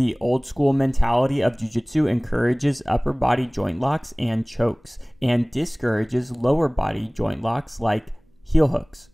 The old school mentality of jiu-jitsu encourages upper body joint locks and chokes and discourages lower body joint locks like heel hooks.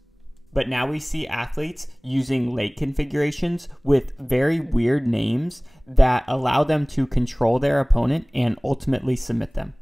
But now we see athletes using leg configurations with very weird names that allow them to control their opponent and ultimately submit them.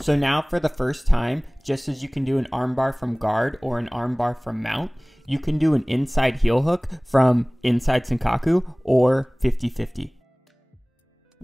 So now for the first time, just as you can do an armbar from guard or an armbar from mount, you can do an inside heel hook from inside Sankaku or 50-50.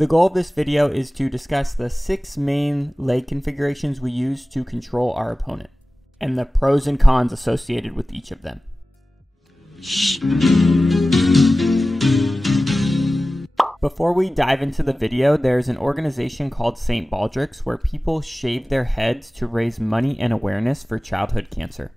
The goal of this video is to discuss the six main leg configurations we use to control our opponent and the pros and cons associated with each of them. Before we dive into the video, there's an organization called St. Baldrick's where people shave their heads to raise money and awareness for childhood cancer.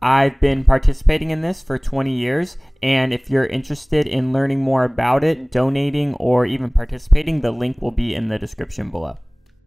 I've been participating in this for 20 years, and if you're interested in learning more about it, donating, or even participating, the link will be in the description below.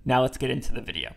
Now let's get into the video.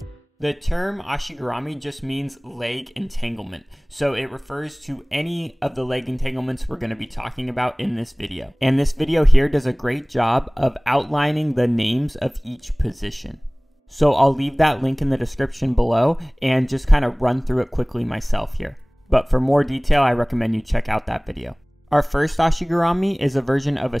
The term ashigarami just means leg entanglement, so it refers to any of the leg entanglements we're going to be talking about in this video. And this video here does a great job of outlining the names of each position. So I'll leave that link in the description below and just kind of run through it quickly myself here. But for more detail, I recommend you check out that video. Our first ashigarami is a version of a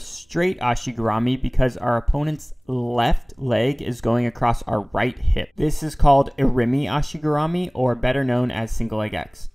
straight ashigarami because our opponent's left leg is going across our right hip. This is called irimi ashigarami or better known as single leg X.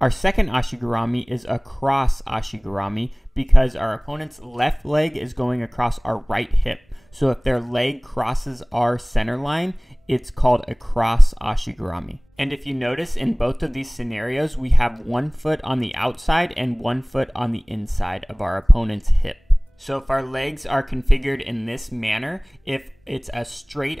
Our second ashigarami is a cross ashigarami because our opponent's left leg is going across our right hip. So if their leg crosses our center line, it's called a cross ashigarami. And if you notice in both of these scenarios, we have one foot on the outside and one foot on the inside of our opponent's hip. So if our legs are configured in this manner, if it's a straight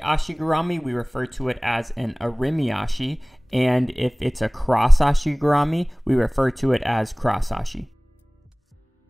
ashigarami, we refer to it as an irimi-ashi, and if it's a cross ashigarami, we refer to it as cross ashi.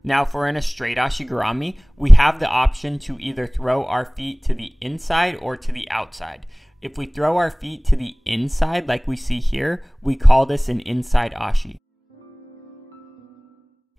Now, in a straight ashigarami, we have the option to either throw our feet to the inside or to the outside. If we throw our feet to the inside, like we see here, we call this an inside ashi.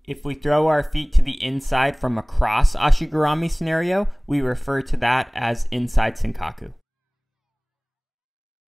If we throw our feet to the inside from a cross ashigarami scenario, we refer to that as inside sankaku.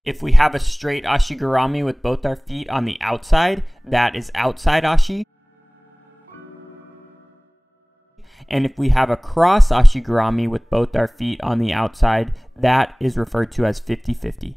If we have a straight ashigarami with both our feet on the outside, that is outside ashi. And if we have a cross ashigarami with both our feet on the outside, that is referred to as 50-50.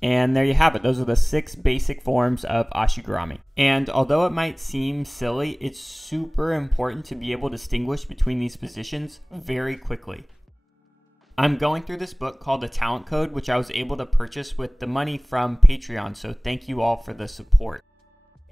And there you have it. Those are the six basic forms of ashigarami. And although it might seem silly, it's super important to be able to distinguish between these positions very quickly. I'm going through this book called The Talent Code, which I was able to purchase with the money from Patreon, so thank you all for the support.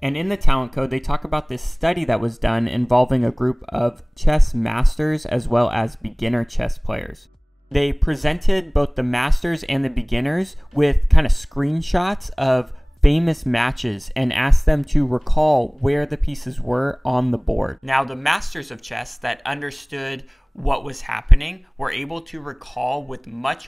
And in the talent code, they talk about this study that was done involving a group of chess masters as well as beginner chess players. They presented both the masters and the beginners with kind of screenshots of famous matches and asked them to recall where the pieces were on the board. Now, the masters of chess that understood what was happening were able to recall with much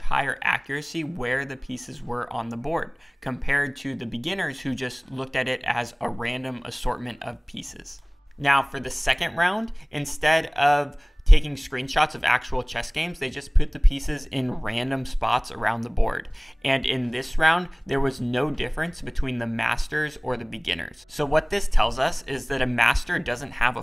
higher accuracy where the pieces were on the board compared to the beginners who just looked at it as a random assortment of pieces. Now, for the second round, instead of taking screenshots of actual chess games, they just put the pieces in random spots around the board. And in this round, there was no difference between the masters or the beginners. So what this tells us is that a master doesn't have a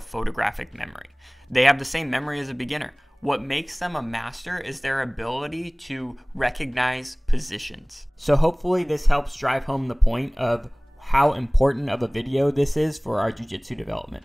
photographic memory. They have the same memory as a beginner. What makes them a master is their ability to recognize positions. So hopefully this helps drive home the point of how important of a video this is for our jiu-jitsu development.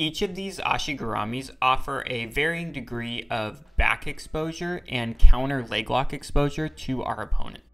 Each of these ashigaramis offer a varying degree of back exposure and counter leg lock exposure to our opponent.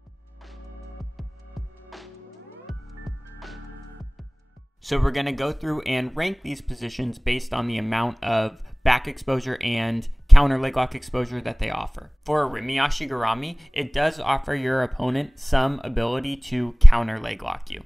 So we're going to go through and rank these positions based on the amount of back exposure and counter leg lock exposure that they offer. For Irimi Ashigarami, it does offer your opponent some ability to counter leg lock you.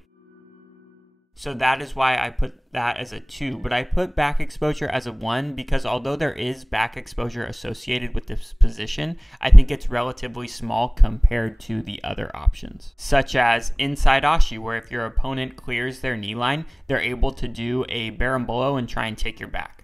So that is why I put that as a 2, but I put back exposure as a 1 because although there is back exposure associated with this position, I think it's relatively small compared to the other options, such as inside ashi, where if your opponent clears their knee line, they're able to do a berimbolo and try and take your back.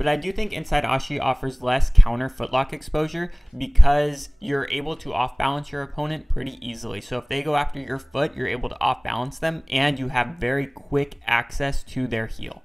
But I do think Inside Ashi offers less counter footlock exposure because you're able to off balance your opponent pretty easily. So if they go after your foot, you're able to off balance them and you have very quick access to their heel.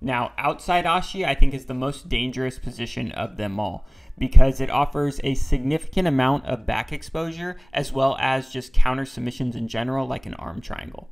Now, outside Ashi, I think is the most dangerous position of them all because it offers a significant amount of back exposure as well as just counter submissions in general, like an arm triangle.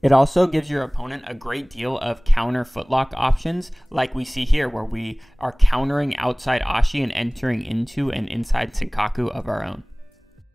It also gives your opponent a great deal of counter footlock options, like we see here, where we are countering outside Ashi and entering into an inside Sankaku of our own.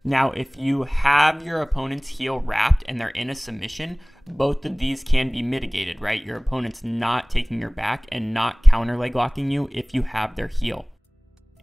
Now, if you have your opponent's heel wrapped and they're in a submission, both of these can be mitigated, right? Your opponent's not taking your back and not counter leg locking you if you have their heel.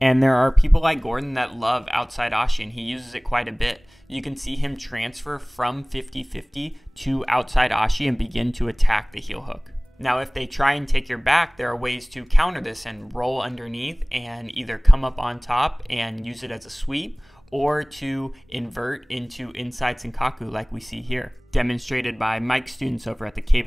And there are people like Gordon that love outside Ashi, and he uses it quite a bit. You can see him transfer from 50 50 to outside Ashi and begin to attack the heel hook. Now, if they try and take your back, there are ways to counter this and roll underneath and either come up on top and use it as a sweep or to invert into inside Sankaku like we see here, demonstrated by Mike's students over at the Cave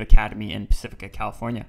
Academy in Pacifica, California.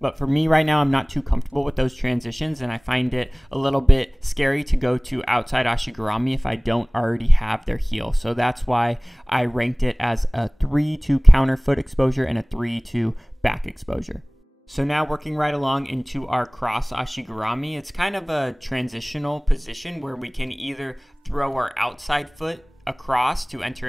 But for me right now, I'm not too comfortable with those transitions, and I find it a little bit scary to go to outside Ashigarami if I don't already have their heel. So that's why I ranked it as a 3 to counter foot exposure and a 3 to back exposure. So now working right along into our cross Ashigarami, it's kind of a transitional position where we can either throw our outside foot across to enter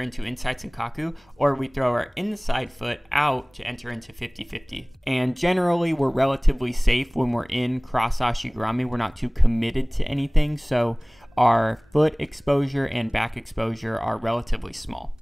into inside Sankaku, or we throw our inside foot out to enter into 50-50. And generally, we're relatively safe when we're in cross Ashigarami. We're not too committed to anything, so our foot exposure and back exposure are relatively small.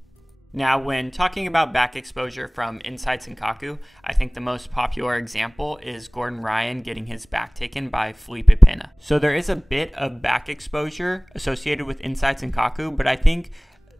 Now, when talking about back exposure from inside Sankaku, I think the most popular example is Gordon Ryan getting his back taken by Felipe Pena. So there is a bit of back exposure associated with inside Sankaku, but I think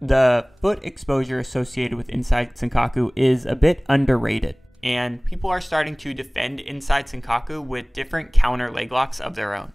the foot exposure associated with inside Sankaku is a bit underrated. And people are starting to defend inside Senkaku with different counter leg locks of their own.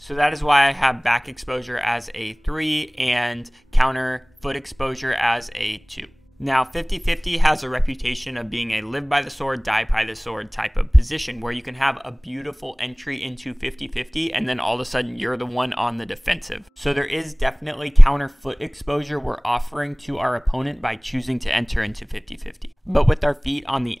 So that is why I have back exposure as a 3 and counter foot exposure as a 2. Now, 50 50 has a reputation of being a live by the sword, die by the sword type of position where you can have a beautiful entry into 50 50 and then all of a sudden you're the one on the defensive. So, there is definitely counter foot exposure we're offering to our opponent by choosing to enter into 50 50. But with our feet on the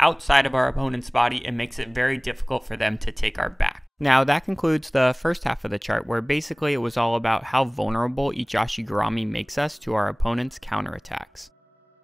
outside of our opponent's body, it makes it very difficult for them to take our back. Now, that concludes the first half of the chart, where basically it was all about how vulnerable each Ashigarami makes us to our opponent's counterattacks.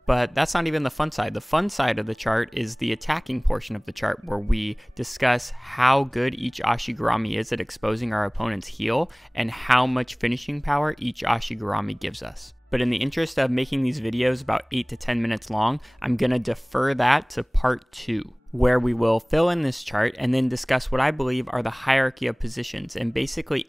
But that's not even the fun side. The fun side of the chart is the attacking portion of the chart where we discuss how good each Ashigarami is at exposing our opponent's heel and how much finishing power each Ashigarami gives us. But in the interest of making these videos about 8 to 10 minutes long, I'm going to defer that to part 2 where we will fill in this chart and then discuss what I believe are the hierarchy of positions and basically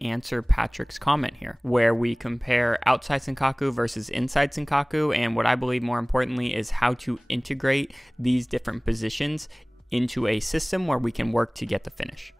answer Patrick's comment here, where we compare outside Sankaku versus inside Sankaku, and what I believe more importantly is how to integrate these different positions into a system where we can work to get the finish.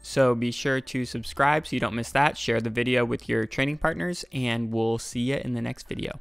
So be sure to subscribe so you don't miss that, share the video with your training partners, and we'll see you in the next video.